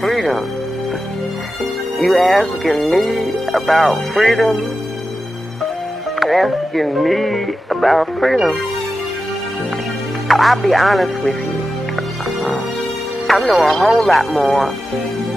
freedom. You asking me about freedom? Asking me about freedom? I'll be honest with you. Uh, I know a whole lot more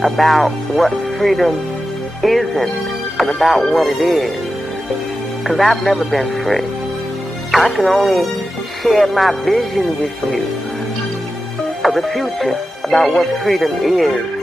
about what freedom isn't and about what it is. Because I've never been free. I can only share my vision with you of the future about what freedom is.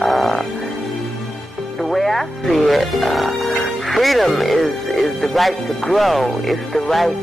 Uh, the way I see it, uh, freedom is, is the right to grow. It's the right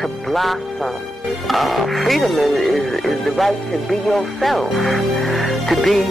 to blossom. Uh, freedom is, is, is the right to be yourself, to be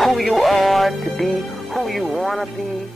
who you are, to be who you want to be,